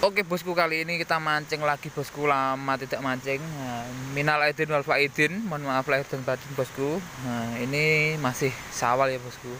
Oke bosku kali ini kita mancing lagi bosku lama tidak mancing. Nah, Minal aidin wal faidin. Mohon maaf lahir dan batin bosku. Nah ini masih sawal ya bosku.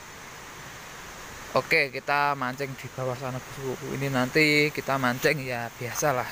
Oke kita mancing di bawah sana bosku. Ini nanti kita mancing ya biasalah.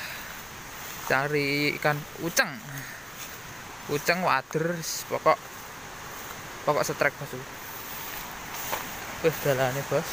Cari ikan uceng. Uceng wader pokok. Pokok setrek bosku. Wih jalannya bos.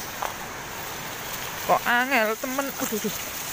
Kok angel temen. Aduh, aduh.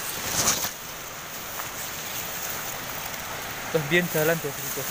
Bagian jalan bos itu bos.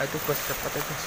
Ah, itu bos cepat ya bos.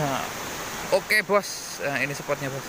Nah, oke bos. Nah, ini spotnya bos.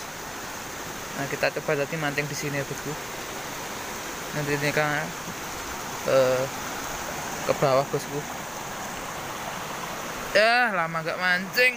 Nah kita coba tadi mancing di sini ya bosku. Nanti ini kan uh, ke bawah bosku. Ya lama gak mancing.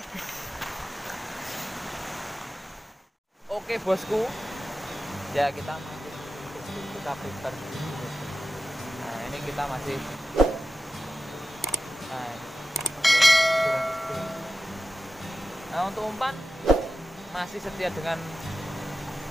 Oke bosku, ya kita masih kita prepare Nah ini kita masih, nah, nah untuk umpan masih setia dengan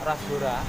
rasgora.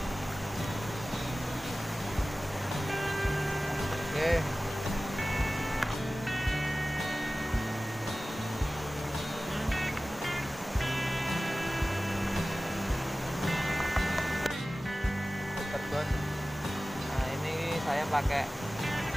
Oke. terbang pakai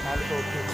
tali sodin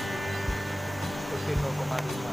sodin 0,5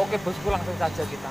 Oke bosku langsung saja kita.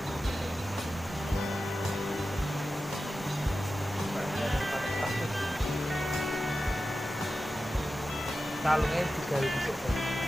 Kalungnya digali besok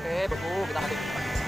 bos, langsung oke beku kita mati. Bos,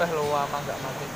Teh lo lama nggak mati.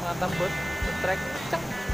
Mantap bos, trek cek.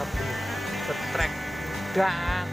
Mantap dulu Setrek Dan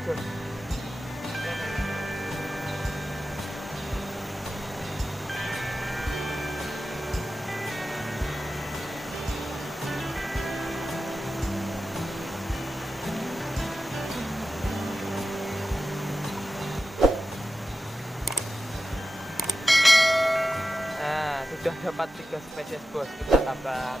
Nah, sudah dapat tiga spesies bos. Kita dapat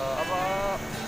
apa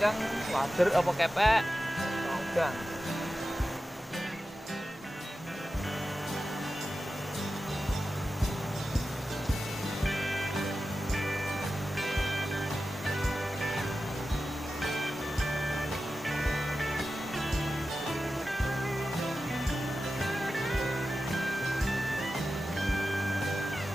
yang wader apa kepek? Udah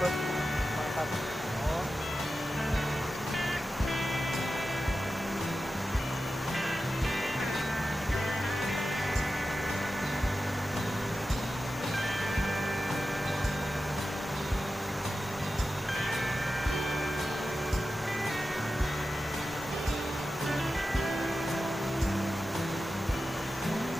bosku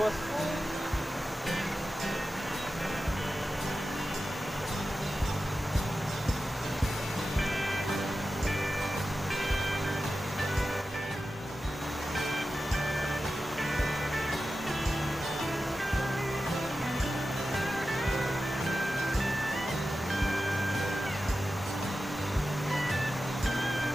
хвост.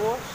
Bos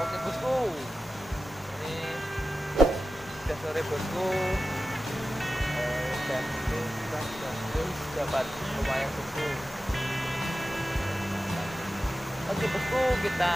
oke bosku. Ini sudah sore bosku. Eh, dan itu sudah bagus dapat lumayan bosku. Oke bosku kita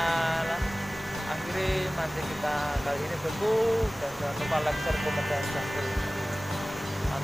akhiri nanti kita kali ini bosku. Dan jangan lupa like share komen dan subscribe